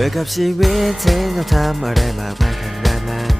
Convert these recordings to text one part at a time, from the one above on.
บื่อกับชีวิตที่ต้องทำอะไรมากมายขนาดนั้น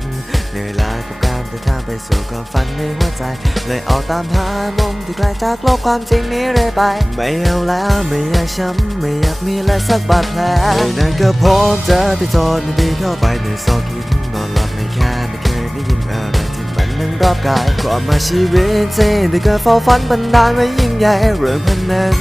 เหนื่อยล้ากับการเดินทางไปสู่ความฝันในหัวใจ เลยออกตามหามุมที่ไกลจากโลกความจริงนี้เรื่อยไป ไม่เอาแล้วไม่อยากช้ำไม่อยากมีและสักบาดแผลเลยนั้นก็พบเจอที่โจรดีเข้าไปในซอกหินนอนหลับไม่แค่ไม่เคยได้ยินอะไรที่มันนั่งรอบกายความมาชีวิตที่ได้เกิดเฝ้าฝันบันดาลไว้ยิ่งใหญ่เรื่องพันนั้น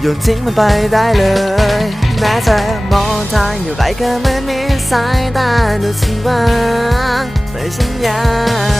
โยนทิ้งมันไปได้เลย แม้เธอมองทางอยู่ไรก็เหมือนมีสายตาดูสิว่างแต่ฉันยั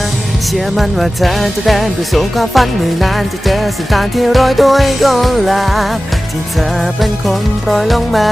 งเชื่อมันว่าเธอจะเดินไปสู่ความฝันไม่นานจะเจอสิ่งต่างที่โรยด้วยกุหลาบที่เธอเป็นคนโปรยลงมา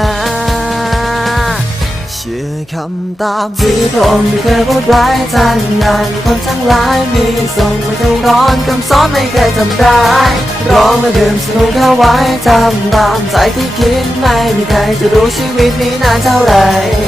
ชื่อคำตามที่พระองค์เคยพูดไว้ท่านนั้นคนทั้งหลายมีทรงไม่ต้องร้อนคำสอนไม่เคยจำได้ร้องมาดื่มสนุกเข้าไว้ทำตามใจที่คิดไม่มีใครจะรู้ชีวิตนี้นานเท่าไร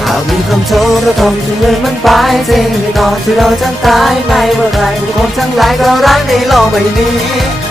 หากมีคำโชว์ระทมจงลืมมันไปจริงในก่อที่เราจะตายไม่ว่าใครคนทั้งหลายก็รักในโลกใบนี้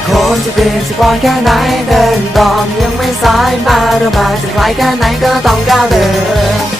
คนจะเปลี่ยนสปอนแค่ไหนเดินตอมยังไม่สายมาระบาจะคลายแค่ไหนก็ต้องก้าวเดิ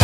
น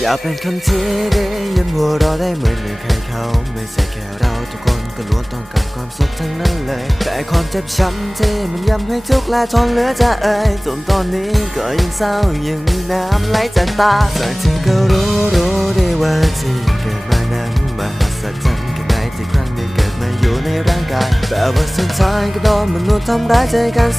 อย่าเป็นคนที่ได้ยืนหัวเราได้เหมือนเหมือนใครเขา ไม่ใช่แค่เราทุกคนก็ล้วนต้องการความสุขทั้งนั้นเลย แต่ความเจ็บช้ำที่มันย้ำให้ทุกและทนเหลือจะเอ่ยจนตอนนี้ก็ยังเศร้ายังมีน้ำไหลจากตาแต่ที่ก็รู้รู้ได้ว่าที่เกิดมานั้นมหัศจรรย์แค่ไหนที่ครั้งหนึ่งเกิดมาอยู่ในร่างกาย แต่ว่าสุดท้ายก็โดนมนุษย์ทำร้ายใจการเ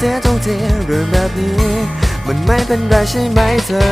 สียตรงทีเรื่องแบบนี้ มันไม่เป็นไรใช่ไหมเธอ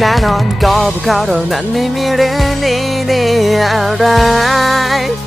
แน่นอนก็พวกเขาเท่านั้นไม่มีเรื่องนี้นี่อะไร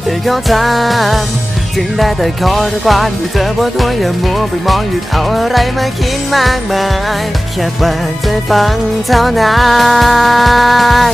ที่เขาทำจึงได้แต่ขอทุกวันเธอปวดหัวอย่ามัวไปมองหยุดเอาอะไรมาคิดมากมาย แค่เปิดใจฟังเท่านั้น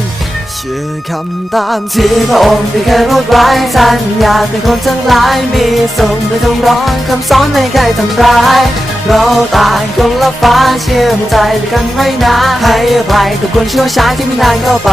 ชื่อคำตามที่พระองค์ได้เคยพูดไว้ฉันอยากเป็นคนทั้งหลายมีสมไม่ต้องร้อนคำสอนไม่เคยทำร้าย เราต่างคนละฟ้าเชื่อมใจกันไม่นะให้อภัยกับคนชั่วช้าที่ไม่นานก็ไป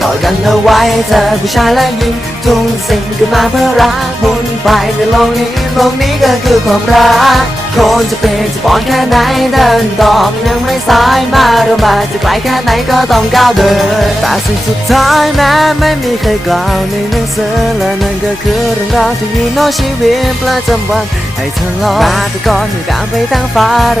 กอดกันเอาไว้เจอผู้ชายและหญิงทุ่งสิ่งกันมาเพื่อรักบุญไปในโลกนี้โลกนี้ก็คือความรัก คนจะเป็นจะปอนแค่ไหนเดินต่อยังไม่สายมาเรามาจะไกลแค่ไหนก็ต้องก้าวเดินแต่สิ่งสุดท้ายแม้ไม่มีใครกล่าวในหนังสือและนั่นก็คือเรื่องราวที่อยู่นอกชีวิตประจำวันให้เธอลองมาแต่ก่อนอยู่ตางไปตั้งฟ้าแ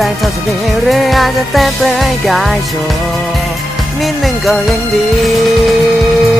รงเท่าจะมีหรืออาจจะเต้นเปลือยกายโชว์นิดนึงก็ยังดี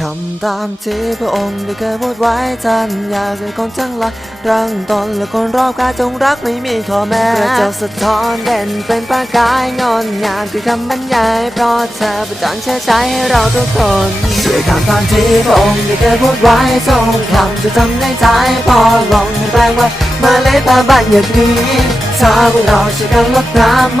คำตามที่พระองค์ได้เคยพูดไว้ท่านอยากให้คนทั้งหลายรังตนและคนรอบกายจงรักไม่มีข้อแม้พระเจ้าสะท้อนเด่นเป็นประกายงอนงามคือคำบรรยายเพราะเธอประจานเชื่อใจให้เราทุกคนด้วยคำตามที่พระองค์ได้เคยพูดไว้ทรงคำจะทำในใจพอลงแปลงไว้มาเลยพาบัญญัตินี้เธอพวกเราช่วยกันลดน้ำไ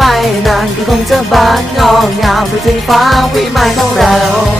ม่นานก็คงจะบานงอกงามไปถึงฟ้าวิมานของเรา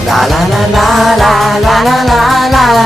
ลาลาลาลาลาลาลาลา